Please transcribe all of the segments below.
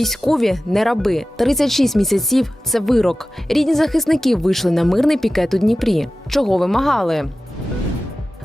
Військові не раби. 36 місяців це вирок. Рідні захисників вийшли на мирний пікет у Дніпрі. Чого вимагали?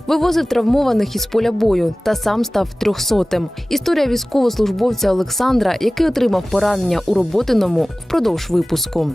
Вивозив травмованих із поля бою та сам став трьохсотим. Історія військовослужбовця Олександра, який отримав поранення у роботиному впродовж випуску.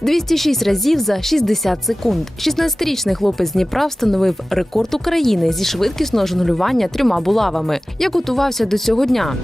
206 разів за 60 секунд. 16-річний хлопець Дніпра встановив рекорд України зі швидкісного жонглювання трьома булавами. Як готувався до цього дня?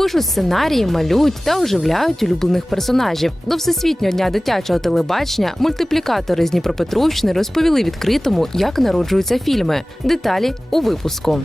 Пишуть сценарії, малюють та оживляють улюблених персонажів. До всесвітнього дня дитячого телебачення мультиплікатори з Дніпропетровщини розповіли відкритому, як народжуються фільми. Деталі у випуску.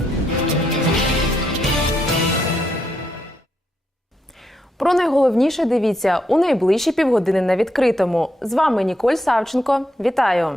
Про найголовніше дивіться у найближчі півгодини на відкритому. З вами Ніколь Савченко. Вітаю!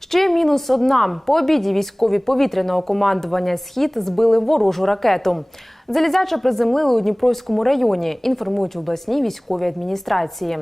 Ще мінус одна. По обіді військові повітряного командування Схід збили ворожу ракету. Залізяча приземлили у Дніпровському районі. Інформують в обласній військовій адміністрації.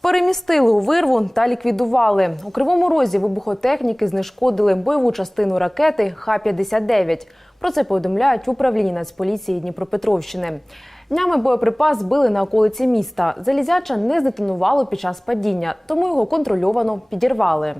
Перемістили у вирву та ліквідували. У кривому розі вибухотехніки знешкодили бойову частину ракети Х-59. Про це повідомляють в управлінні Нацполіції Дніпропетровщини. Днями боєприпас збили на околиці міста. Залізяча не здетонувало під час падіння, тому його контрольовано підірвали.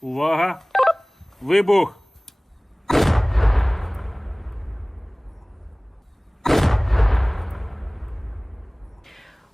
Увага! Вибух!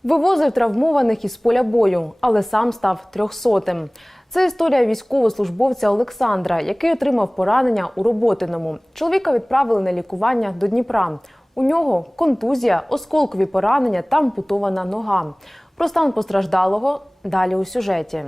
Вивозив травмованих із поля бою, але сам став трьохсотим. Це історія військовослужбовця Олександра, який отримав поранення у роботиному. Чоловіка відправили на лікування до Дніпра. У нього контузія, осколкові поранення та ампутована нога. Про стан постраждалого далі у сюжеті.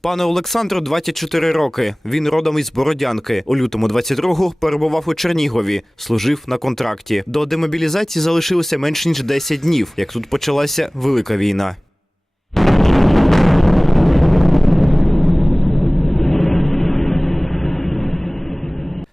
Пане Олександру 24 роки. Він родом із Бородянки. У лютому 22-го перебував у Чернігові, служив на контракті. До демобілізації залишилося менш ніж 10 днів, як тут почалася велика війна.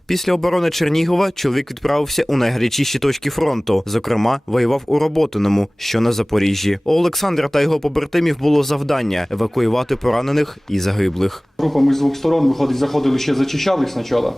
Після оборони Чернігова чоловік відправився у найгарячіші точки фронту. Зокрема, воював у Роботиному, що на Запоріжжі. У Олександра та його побратимів було завдання евакуювати поранених і загиблих. Групами з двох сторон виходить, заходили ще зачищали спочатку.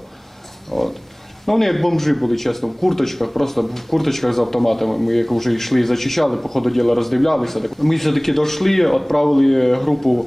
От. Ну, вони як бомжи були, чесно, в курточках, просто в курточках з автоматами. Ми як вже йшли і зачищали, по ходу діла роздивлялися. Ми все-таки дійшли, відправили групу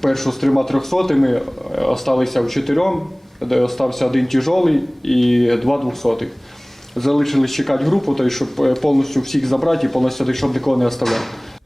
першу з трьома трьохсотими, е, осталися в чотирьом, де остався один тяжолий і два двохсотих. Залишились чекати групу, то, щоб е, повністю всіх забрати і повністю, щоб нікого не оставляти.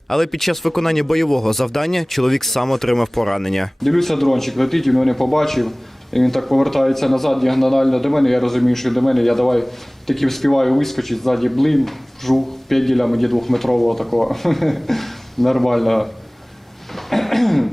Але під час виконання бойового завдання чоловік сам отримав поранення. Дивлюся, дрончик летить, він мене побачив. І він так повертається назад діагонально до мене. Я розумію, що до мене. Я давай таки співаю вискочити ззаді блин, жух, п'ять мені двохметрового такого. Нормально.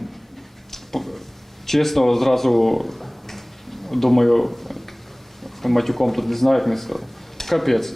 Чесно, зразу думаю, матюком тут не знаю, як не сказав. Капець.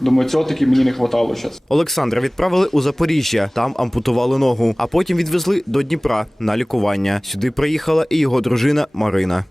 Думаю, цього таки мені не вистачало зараз. Олександра відправили у Запоріжжя, там ампутували ногу, а потім відвезли до Дніпра на лікування. Сюди приїхала і його дружина Марина.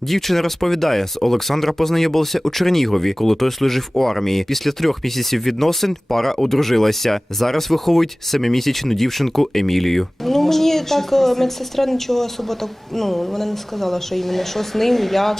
Дівчина розповідає, з Олександра познайомилася у Чернігові, коли той служив у армії. Після трьох місяців відносин пара одружилася. Зараз виховують семимісячну дівчинку Емілію. Ну мені так е, медсестра нічого особо так, ну вона не сказала, що іменно що з ним, як,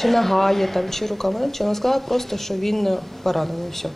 чи нога є там, чи рука. Вона нічого вона сказала просто, що він е, поранений. Все.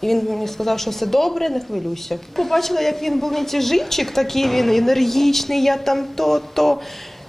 І він мені сказав, що все добре, не хвилюйся. Побачила, як він був не тяживчик, такий він енергічний, я там то, то.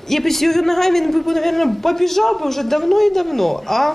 І без його нога він би, мабуть, побіжав би вже давно і давно. А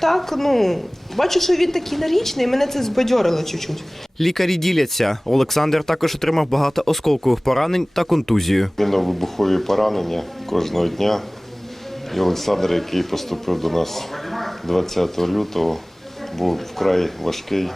так, ну, бачу, що він такий енергічний, і мене це збадьорило чуть-чуть. Лікарі діляться. Олександр також отримав багато осколкових поранень та контузію. Мінно-вибухові поранення кожного дня. І Олександр, який поступив до нас 20 лютого, був вкрай важкий.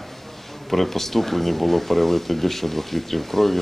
При поступленні було перелито більше двох літрів крові.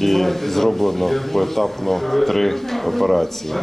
І зроблено поетапно три операції.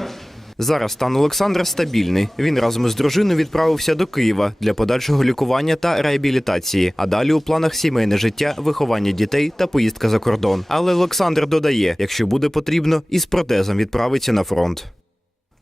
Зараз стан Олександра стабільний. Він разом із дружиною відправився до Києва для подальшого лікування та реабілітації. А далі у планах сімейне життя, виховання дітей та поїздка за кордон. Але Олександр додає, якщо буде потрібно, із протезом відправиться на фронт.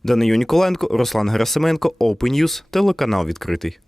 Данию Ніколенко, Руслан Герасименко, Open телеканал відкритий.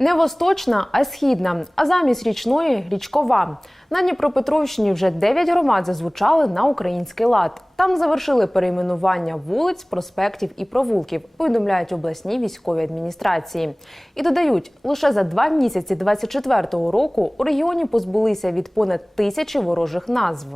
Не восточна, а східна, а замість річної річкова. На Дніпропетровщині вже 9 громад зазвучали на український лад. Там завершили перейменування вулиць, проспектів і провулків, повідомляють обласні військові адміністрації. І додають, лише за два місяці 24-го року у регіоні позбулися від понад тисячі ворожих назв.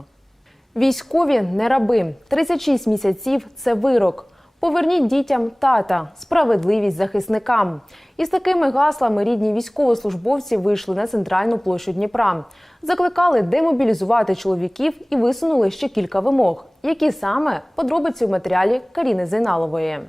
Військові не раби. 36 місяців це вирок. Поверніть дітям тата, справедливість захисникам. Із такими гаслами рідні військовослужбовці вийшли на центральну площу Дніпра. Закликали демобілізувати чоловіків і висунули ще кілька вимог. Які саме подробиці в матеріалі Каріни Зайналової.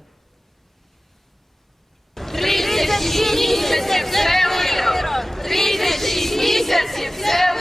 36 місяців це вирок! 36 місяців це!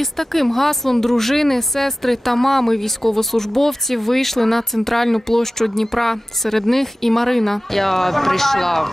Із таким гаслом дружини, сестри та мами військовослужбовців вийшли на центральну площу Дніпра. Серед них і Марина. Я прийшла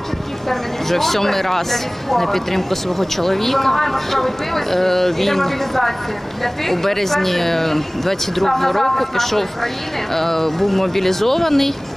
вже в сьомий раз на підтримку свого чоловіка. Е, Він у березні 22-го року пішов, е, був мобілізований е,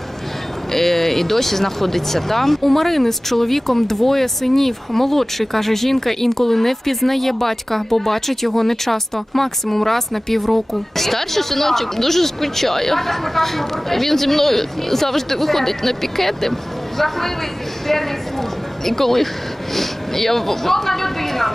і досі знаходиться там. У Марини з чоловіком двоє синів. Молодший каже, жінка інколи не впізнає батька, бо бачить його нечасто, максимум раз на півроку. Старший синочок дуже скучає. Він зі мною завжди виходить на пікети. І коли я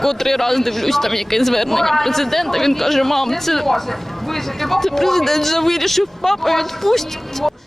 котрий раз дивлюсь там якесь звернення президента, він каже: мам, це, це президент вже вирішив, папа відпустить.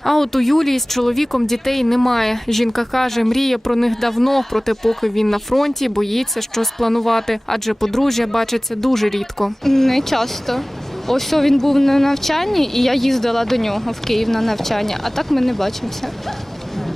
А от у Юлії з чоловіком дітей немає. Жінка каже, мріє про них давно, проте поки він на фронті, боїться щось планувати, адже подружжя бачиться дуже рідко. Не часто. Ось він був на навчанні, і я їздила до нього в Київ на навчання, а так ми не бачимося.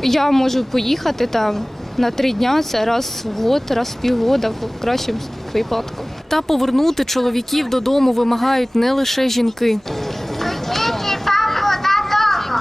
Я можу поїхати там на три дня, це раз в год, раз в півгода, в кращому випадку. Та повернути чоловіків додому вимагають не лише жінки.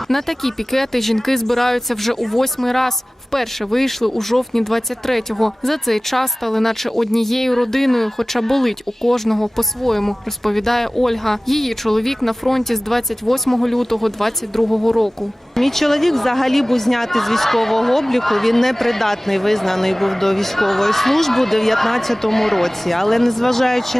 На такі пікети жінки збираються вже у восьмий раз. Вперше вийшли у жовтні 23-го. За цей час стали наче однією родиною, хоча болить у кожного по-своєму, розповідає Ольга. Її чоловік на фронті з 28 лютого 22-го року. Мій чоловік взагалі був знятий з військового обліку. Він непридатний, визнаний був до військової служби у 19-му році. Але незважаючи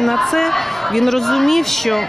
на це, він розумів, що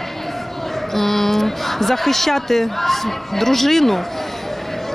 захищати дружину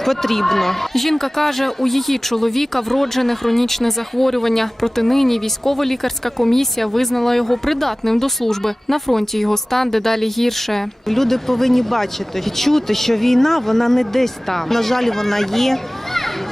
потрібно. Жінка каже, у її чоловіка вроджене хронічне захворювання. Проте нині військово-лікарська комісія визнала його придатним до служби. На фронті його стан дедалі гірше. Люди повинні бачити і чути, що війна вона не десь там. На жаль, вона є,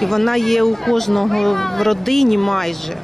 і вона є у кожного в родині майже.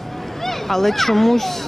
Але чомусь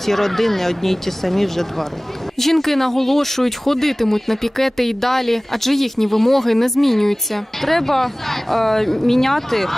ці родини одні й ті самі вже два роки. Жінки наголошують, ходитимуть на пікети й далі, адже їхні вимоги не змінюються. Треба е, міняти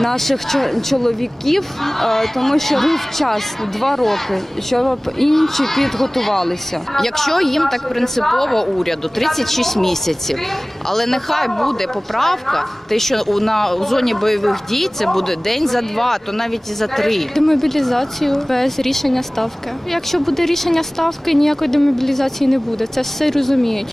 наших чоловіків, е, тому що був час два роки, щоб інші підготувалися. Якщо їм так принципово уряду 36 місяців, але нехай буде поправка, те, що у на у зоні бойових дій це буде день за два, то навіть і за три. Демобілізацію без рішення ставки. Якщо буде рішення ставки, ніякої демобілізації не буде. Це все розуміють.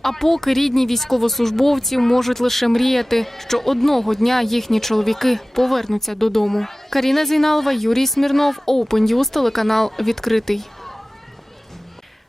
А поки рідні військовослужбовців можуть лише мріяти, що одного дня їхні чоловіки повернуться додому. Каріна Зейналова, Юрій Смірнов, Open News, телеканал відкритий.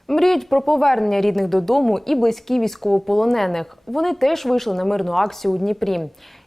Мріють про повернення рідних додому і близькі військовополонених. Вони теж вийшли на мирну акцію у Дніпрі.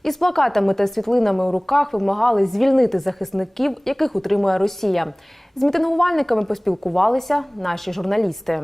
Із плакатами та світлинами у руках вимагали звільнити захисників, яких утримує Росія. З мітингувальниками поспілкувалися наші журналісти.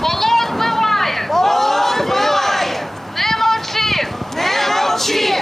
Полон вбиває! Полон вбиває! Не мовчи! Не мовчи!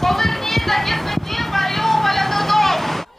Поверніться додому!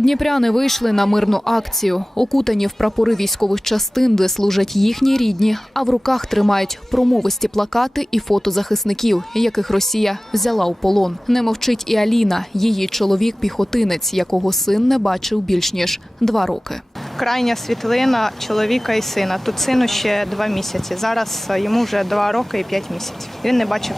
Дніпряни вийшли на мирну акцію, окутані в прапори військових частин, де служать їхні рідні, а в руках тримають промовисті плакати і фото захисників, яких Росія взяла у полон. Не мовчить і Аліна, її чоловік піхотинець, якого син не бачив більш ніж два роки. Крайня світлина чоловіка і сина. Тут сину ще два місяці. Зараз йому вже два роки і п'ять місяців. Він не бачив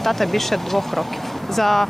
тата більше двох років. За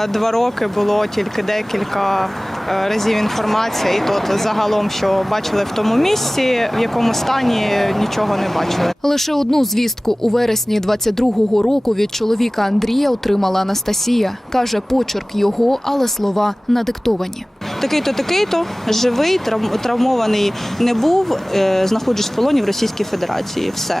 е, два роки було тільки декілька е, разів інформація, і то загалом, що бачили в тому місці, в якому стані нічого не бачили. Лише одну звістку у вересні 22-го року від чоловіка Андрія отримала Анастасія. Каже, почерк його, але слова надиктовані. Такий-то, такий-то, живий, травм- травмований не був, е, знаходжусь в полоні в Російській Федерації. Все.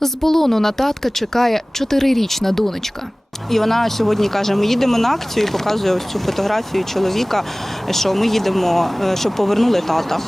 З полону на татка чекає чотирирічна донечка. І вона сьогодні каже: ми їдемо на акцію і показує ось цю фотографію чоловіка, що ми їдемо, е, щоб повернули тата.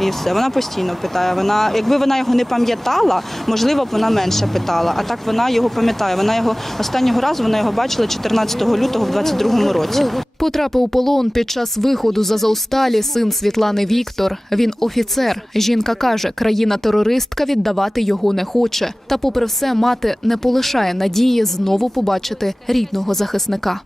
І все. Вона постійно питає. Вона, якби вона його не пам'ятала, можливо б вона менше питала. А так вона його пам'ятає. Вона його останнього разу вона його бачила 14 лютого в 22-му році. Потрапив у полон під час виходу з Азовсталі син Світлани Віктор. Він офіцер. Жінка каже, країна-терористка віддавати його не хоче. Та, попри все, мати не полишає надії знову побачити рідного захисника.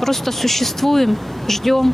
Просто существуем, ждем.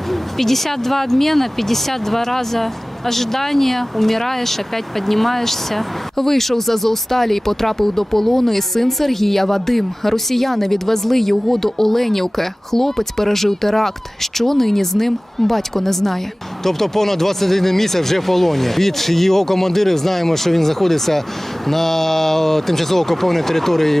52 обмена, 52 раза ожидания, умираешь, опять поднимаешься. Вийшов з Азовсталі і потрапив до полону і син Сергія Вадим. Росіяни відвезли його до Оленівки. Хлопець пережив теракт. Що нині з ним батько не знає. Тобто понад 21 місяць вже в полоні. Від його командирів знаємо, що він знаходиться на тимчасово окупованій території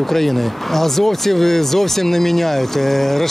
України. Азовців зовсім не міняють. Е,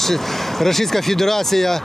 Російська Федерація, е,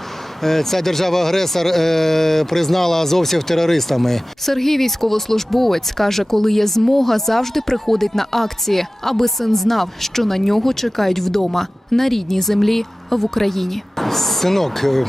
ця держава-агресор, е, признала азовців терористами. Сергій військовослужбовець каже, коли є змога, завжди приходить на акції, аби син знав, що на нього чекають вдома на рідній землі в Україні. Синок, е,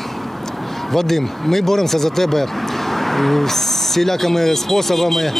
Вадим, ми боремося за тебе е, всілякими способами.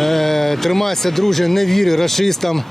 Е, Тримайся, друже, не вір расистам.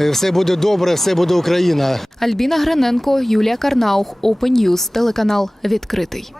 Е, Все буде добре, все буде Україна. Альбіна Гриненко, Юлія Карнаух, Open News, телеканал відкритий.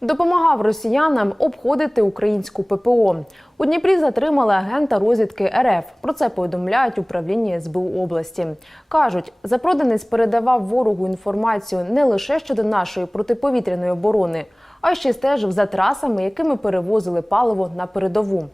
Допомагав росіянам обходити українську ППО. У Дніпрі затримали агента розвідки РФ. Про це повідомляють управління СБУ області. Кажуть, запроданець передавав ворогу інформацію не лише щодо нашої протиповітряної оборони, а ще стежив за трасами, якими перевозили паливо на передову.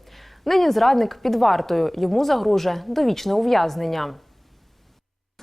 Нині зрадник під вартою. Йому загрожує довічне ув'язнення.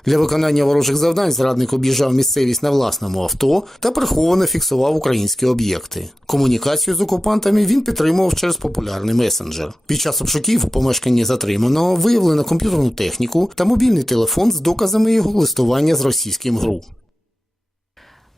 Для виконання ворожих завдань зрадник об'їжджав місцевість на власному авто та приховано фіксував українські об'єкти. Комунікацію з окупантами він підтримував через популярний месенджер. Під час обшуків у помешканні затриманого виявлено комп'ютерну техніку та мобільний телефон з доказами його листування з російським ГРУ.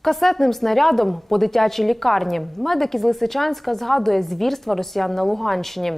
Касетним снарядом по дитячій лікарні медик із Лисичанська згадує звірства росіян на Луганщині.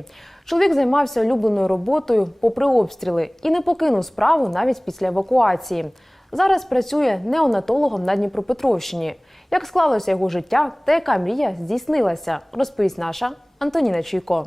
Чоловік займався улюбленою роботою попри обстріли і не покинув справу навіть після евакуації. Зараз працює неонатологом на Дніпропетровщині. Як склалося його життя та яка мрія здійснилася, розповість наша Антоніна Чуйко.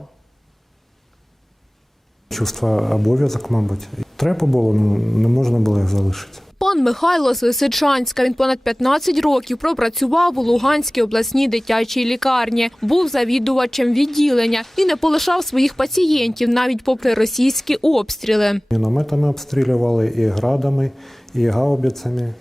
Чувство обов'язок, мабуть. Треба було, ну не можна було їх залишити. Пан Михайло з Лисичанська. Він понад 15 років пропрацював у Луганській обласній дитячій лікарні. Був завідувачем відділення і не полишав своїх пацієнтів навіть попри російські обстріли. Мінометами обстрілювали і градами, і гаубицями.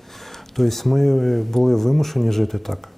Тобто ми були вимушені жити так,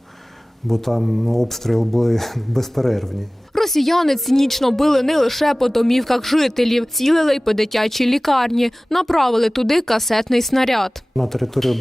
бо там ну, обстріли були безперервні. Росіяни цинічно били не лише по домівках жителів, цілили й по дитячій лікарні, направили туди касетний снаряд. На територію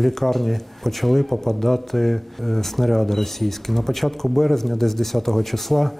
лікарні почали попадати е, снаряди російські. На початку березня, десь 10 числа,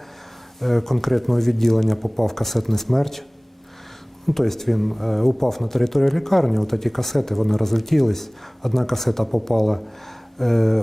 е, конкретного відділення попав касетний смерч. Ну, тобто він е, упав на територію лікарні, от ті касети вони розлетілись. Одна касета попала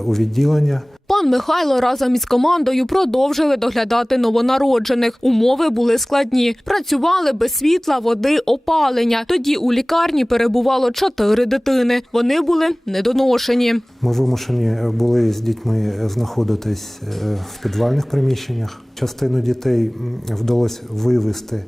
у відділення. Пан Михайло разом із командою продовжили доглядати новонароджених. Умови були складні. Працювали без світла, води, опалення. Тоді у лікарні перебувало чотири дитини. Вони були недоношені. Ми вимушені були з дітьми знаходитись е, в підвальних приміщеннях. Частину дітей вдалося вивезти.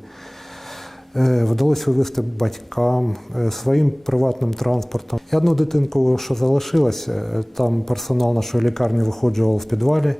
Е, Вдалося вивезти батькам е, своїм приватним транспортом. І одну дитинку, що залишилася, е, там персонал нашої лікарні виходжував в підвалі,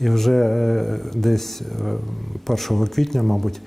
і вже десь е, 1 квітня, мабуть,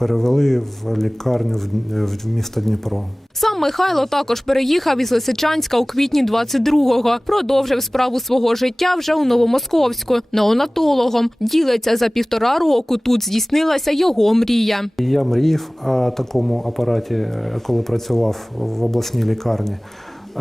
перевели в лікарню в в місто Дніпро. Сам Михайло також переїхав із Лисичанська у квітні 22-го. Продовжив справу свого життя вже у Новомосковську. Неонатологом. Ділиться за півтора року. Тут здійснилася його мрія. Я мріяв о такому апараті, е, коли працював в обласній лікарні.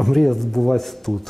Мрія збулась тут.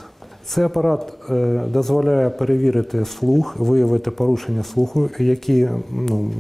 Цей апарат е, дозволяє перевірити слух, виявити порушення слуху, які ну,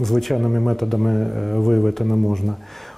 звичайними методами е, виявити не можна.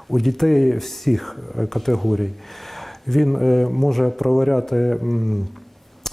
У дітей всіх е, категорій. Він е, може провіряти,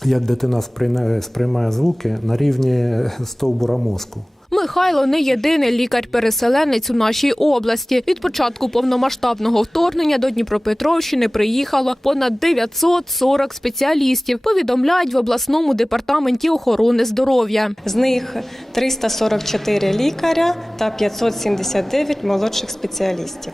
як дитина сприймає, сприймає звуки на рівні стовбура мозку. Михайло не єдиний лікар-переселенець у нашій області. Від початку повномасштабного вторгнення до Дніпропетровщини приїхало понад 940 спеціалістів. Повідомляють в обласному департаменті охорони здоров'я. З них 344 лікаря та 579 молодших спеціалістів.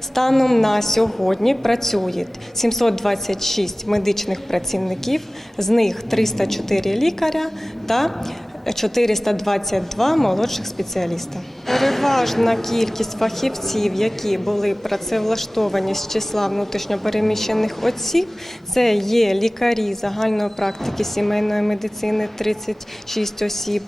Станом на сьогодні працюють 726 медичних працівників, з них 304 лікаря та 422 молодших спеціаліста. Переважна кількість фахівців, які були працевлаштовані з числа внутрішньопереміщених осіб, це є лікарі загальної практики сімейної медицини 36 осіб,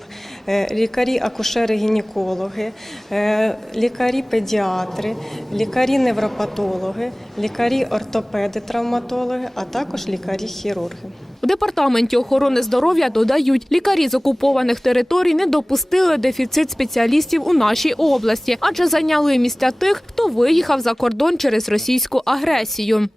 е, лікарі акушери-гінекологи, е, лікарі-педіатри, лікарі-невропатологи, лікарі-ортопеди-травматологи, а також лікарі-хірурги. У департаменті охорони здоров'я додають, лікарі з окупованих територій не допустили дефіцит спеціалістів у нашій області, адже зайняли місця тих, хто виїхав за кордон через російську агресію.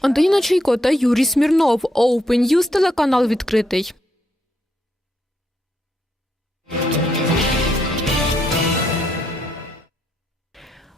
Антоніна Чайко та Юрій Смірнов. Open News, телеканал відкритий.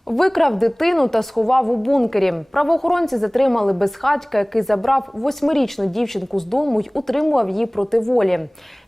Викрав дитину та сховав у бункері. Правоохоронці затримали безхатька, який забрав восьмирічну дівчинку з дому й утримував її проти волі.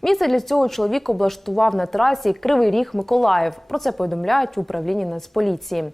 Місце для цього чоловік облаштував на трасі Кривий Ріг Миколаїв. Про це повідомляють у управлінні Нацполіції.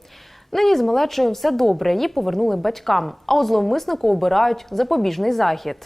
Нині з малечою все добре. Її повернули батькам. А от зловмиснику обирають запобіжний захід.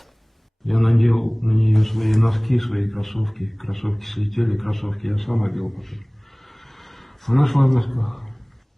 Я надел на нее свои носки, свои кроссовки. Кроссовки слетели, кроссовки я сам одел потом. Она в носках.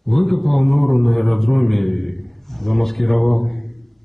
Выкопал нору на аэродроме, и замаскировал.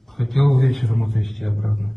Хотел вечером отвезти обратно.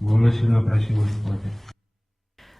Она сильно просилась в папе.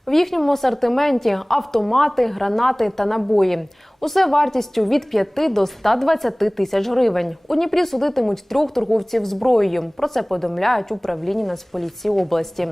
В їхньому асортименті автомати, гранати та набої. Усе вартістю від 5 до 120 тисяч гривень. У Дніпрі судитимуть трьох торговців зброєю. Про це повідомляють управління Нацполіції області.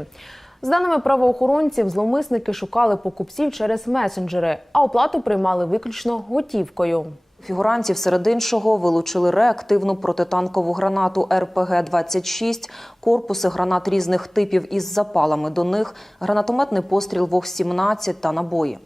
З даними правоохоронців, зловмисники шукали покупців через месенджери, а оплату приймали виключно готівкою. Фігурантів серед іншого вилучили реактивну протитанкову гранату РПГ-26, корпуси гранат різних типів із запалами до них, гранатометний постріл ВОГ-17 та набої.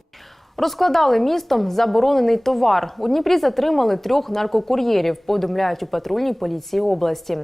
Розкладали містом заборонений товар. У Дніпрі затримали трьох наркокур'єрів, повідомляють у патрульній поліції області.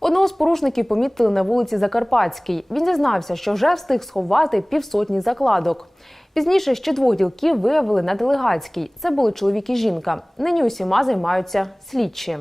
Одного з порушників помітили на вулиці Закарпатській. Він зізнався, що вже встиг сховати півсотні закладок. Пізніше ще двох ділків виявили на делегатській. Це були чоловік і жінка. Нині усіма займаються слідчі.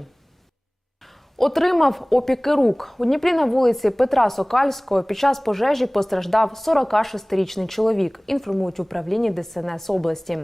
Отримав опіки рук. У Дніпрі на вулиці Петра Сокальського під час пожежі постраждав 46-річний чоловік, інформують управління ДСНС області.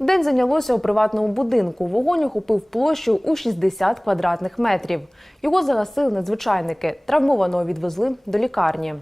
Вдень зайнялося у приватному будинку. Вогонь охопив площу у 60 квадратних метрів. Його загасили надзвичайники. Травмованого відвезли до лікарні.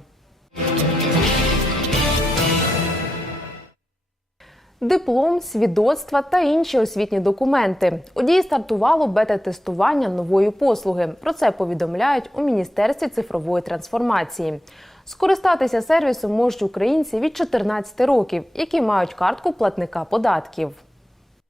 Диплом, свідоцтва та інші освітні документи. У дії стартувало бета-тестування нової послуги. Про це повідомляють у Міністерстві цифрової трансформації. Скористатися сервісом можуть українці від 14 років, які мають картку платника податків.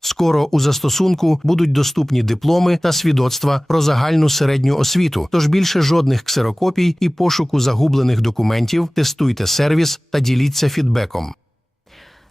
Скоро у застосунку будуть доступні дипломи та свідоцтва про загальну середню освіту. Тож більше жодних ксерокопій і пошуку загублених документів. Тестуйте сервіс та діліться фідбеком.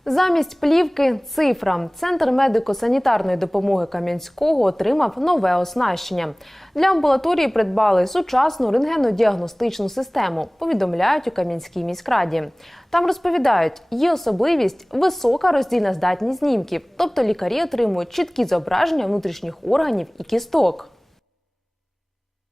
Замість плівки цифра. Центр медико-санітарної допомоги Кам'янського отримав нове оснащення. Для амбулаторії придбали сучасну рентгенодіагностичну систему. Повідомляють у Кам'янській міськраді. Там розповідають, є особливість висока роздільна здатність знімків, тобто лікарі отримують чіткі зображення внутрішніх органів і кісток.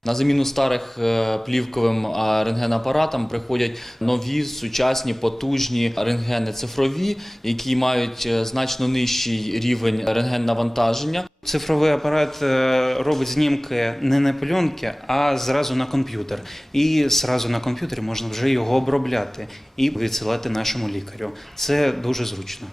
На заміну старих е, плівковим а, рентгенапаратам приходять нові, сучасні, потужні рентгени цифрові, які мають е, значно нижчий рівень рентген-навантаження. Цифровий апарат е, робить знімки не на пленки, а зразу на комп'ютер. І зразу на комп'ютері можна вже його обробляти і відсилати нашому лікарю. Це дуже зручно.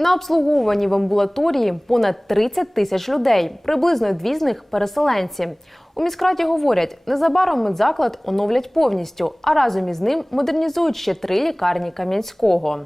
На обслуговуванні в амбулаторії понад 30 тисяч людей. Приблизно дві з них переселенці. У міськраді говорять, незабаром медзаклад оновлять повністю, а разом із ним модернізують ще три лікарні Кам'янського.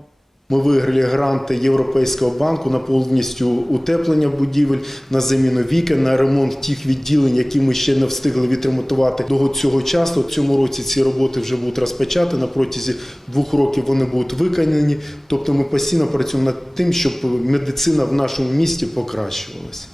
Ми виграли гранти Європейського банку на повністю утеплення будівель, на заміну вікон, на ремонт тих відділень, які ми ще не встигли відремонтувати до цього часу. В цьому році ці роботи вже будуть розпочаті. На протязі двох років вони будуть виконані. Тобто ми постійно працюємо над тим, щоб медицина в нашому місті покращувалася.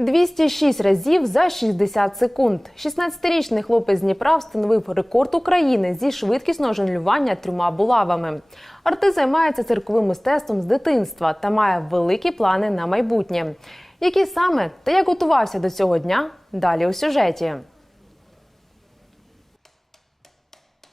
206 разів за 60 секунд. 16-річний хлопець з Дніпра встановив рекорд України зі швидкісного жонглювання трьома булавами. Артист займається цирковим мистецтвом з дитинства та має великі плани на майбутнє. Які саме та як готувався до цього дня? Далі у сюжеті.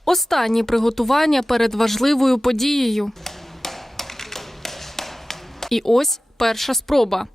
Останні приготування перед важливою подією. І ось перша спроба.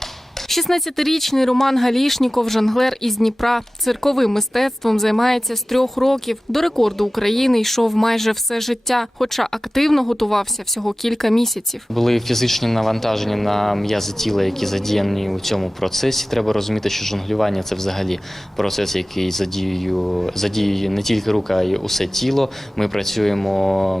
16-річний Роман Галішніков, жонглер із Дніпра, цирковим мистецтвом займається з трьох років. До рекорду України йшов майже все життя, хоча активно готувався всього кілька місяців. Були фізичні навантаження на м'язи тіла, які задіяні у цьому процесі. Треба розуміти, що жонглювання це взагалі процес, який задіює, задіює не тільки рука, а й усе тіло. Ми працюємо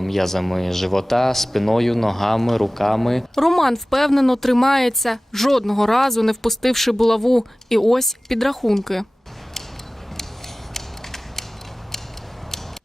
м'язами живота, спиною, ногами, руками. Роман впевнено тримається, жодного разу не впустивши булаву. І ось підрахунки.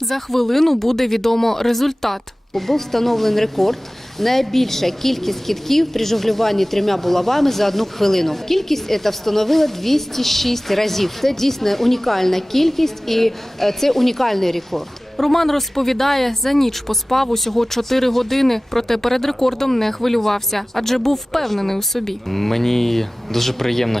За хвилину буде відомо результат. Був встановлений рекорд. Найбільша кількість кітків при жонглюванні трьома булавами за одну хвилину. Кількість ця встановила 206 разів. Це дійсно унікальна кількість і е, це унікальний рекорд. Роман розповідає, за ніч поспав усього 4 години, проте перед рекордом не хвилювався, адже був впевнений у собі. Мені дуже приємно,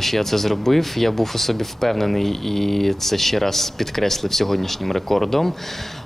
що я це зробив. Я був у собі впевнений і це ще раз підкреслив сьогоднішнім рекордом.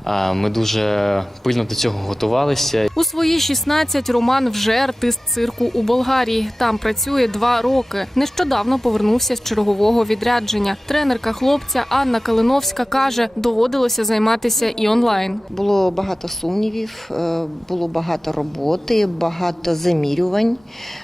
А Ми дуже пильно до цього готувалися. У свої 16 Роман вже артист цирку у Болгарії. Там працює два роки. Нещодавно повернувся з чергового відрядження. Тренерка хлопця Анна Калиновська каже, доводилося займатися і онлайн. Було багато сумнівів, е, було багато роботи, багато замірювань,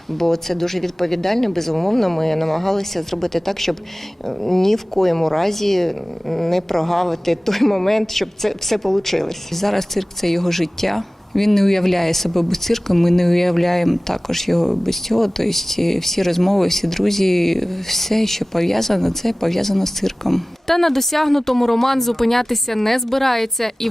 бо це дуже відповідально. Безумовно, ми намагалися зробити так, щоб е, ні в коєму разі не прогавити той момент, щоб це все вийшло. Зараз цирк це його життя. Він не уявляє себе без цирку, ми не уявляємо також його без цього. Тобто всі розмови, всі друзі, все, що пов'язано, це пов'язано з цирком. Та на досягнутому Роман зупинятися не збирається і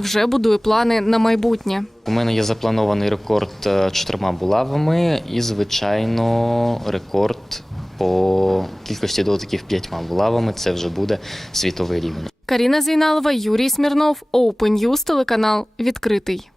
вже будує плани на майбутнє. У мене є запланований рекорд е, чотирма булавами і, звичайно, рекорд по кількості дотиків п'ятьма булавами. Це вже буде світовий рівень. Каріна Зейналова, Юрій Смірнов, Open News, телеканал відкритий.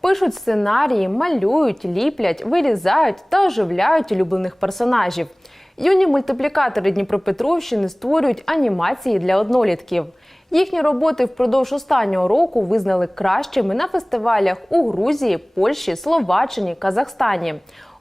Пишуть сценарії, малюють, ліплять, вирізають та оживляють улюблених персонажів. Юні мультиплікатори Дніпропетровщини створюють анімації для однолітків. Їхні роботи впродовж останнього року визнали кращими на фестивалях у Грузії, Польщі, Словаччині, Казахстані.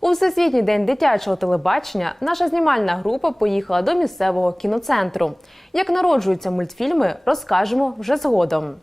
У Всесвітній день дитячого телебачення наша знімальна група поїхала до місцевого кіноцентру. Як народжуються мультфільми, розкажемо вже згодом.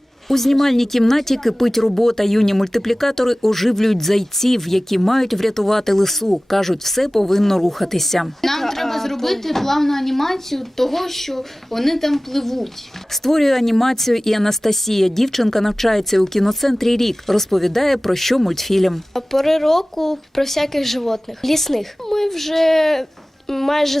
У знімальній кімнаті кипить робота. Юні мультиплікатори оживлюють зайців, які мають врятувати лису. кажуть, все повинно рухатися. Нам треба зробити плавну анімацію того, що вони там пливуть. Створює анімацію і Анастасія. Дівчинка навчається у кіноцентрі рік. Розповідає про що мультфільм. Пори року про всяких животних лісних. Ми вже майже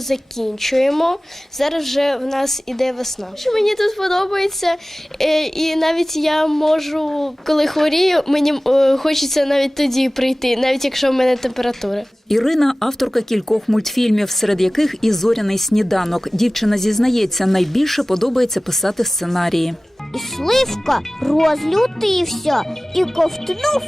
закінчуємо. Зараз вже в нас іде весна. Що мені тут подобається, е, і навіть я можу, коли хворію, мені е, хочеться навіть тоді прийти, навіть якщо в мене температура. Ірина авторка кількох мультфільмів, серед яких і зоряний сніданок. Дівчина зізнається, найбільше подобається писати сценарії. І сливка розлютився і ковтнув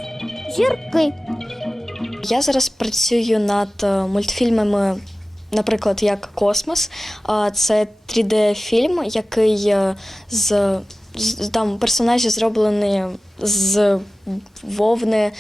зірки. Я зараз працюю над е, мультфільмами, наприклад, як Космос. Це 3D-фільм, який е, з там персонажі зроблені з вовни,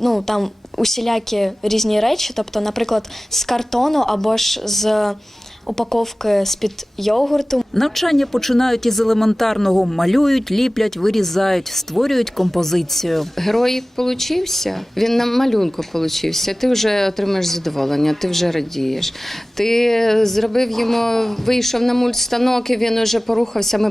ну там усілякі різні речі, тобто, наприклад, з картону або ж з упаковки з-під йогурту. Навчання починають із елементарного: малюють, ліплять, вирізають, створюють композицію. Герой получився, він на малюнку получився. Ти вже отримаєш задоволення, ти вже радієш. Ти зробив йому, вийшов на мультстанок, і він вже порухався. Ми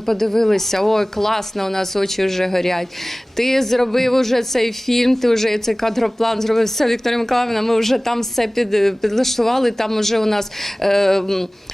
подивилися, ой, класно, у нас очі вже горять. Ти зробив уже цей фільм, ти вже цей кадроплан зробив все, Вікторія Миколаївна. Ми вже там все під, підлаштували. Там вже у нас е,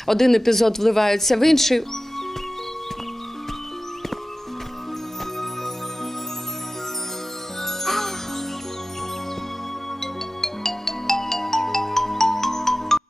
один епізод вливається в інший.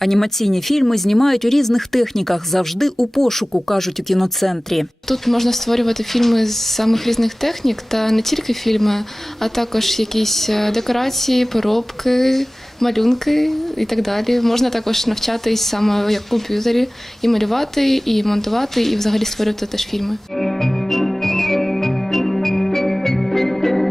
Анімаційні фільми знімають у різних техніках, завжди у пошуку, кажуть у кіноцентрі. Тут можна створювати фільми з самих різних технік, та не тільки фільми, а також якісь е, декорації, поробки, малюнки і так далі. Можна також навчатись саме як в комп'ютері і малювати, і монтувати, і взагалі створювати теж фільми.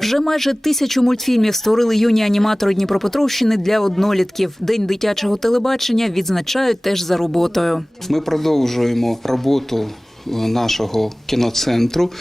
Вже майже тисячу мультфільмів створили юні аніматори Дніпропетровщини для однолітків. День дитячого телебачення відзначають теж за роботою. Ми продовжуємо роботу е, нашого кіноцентру,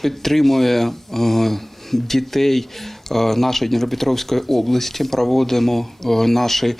підтримує е, дітей нашої Дніпропетровської області. Проводимо е, наш е,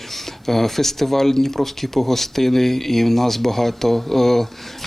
фестиваль Дніпровські погостини, і в нас багато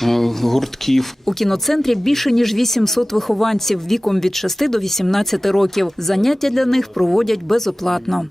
е, е, гуртків. У кіноцентрі більше ніж 800 вихованців віком від 6 до 18 років. Заняття для них проводять безоплатно.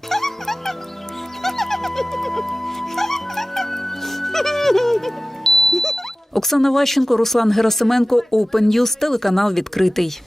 Оксана Ващенко, Руслан Герасименко, Open News, телеканал відкритий.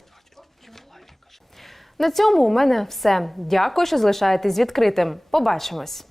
На цьому у мене все. Дякую, що залишаєтесь відкритим. Побачимось.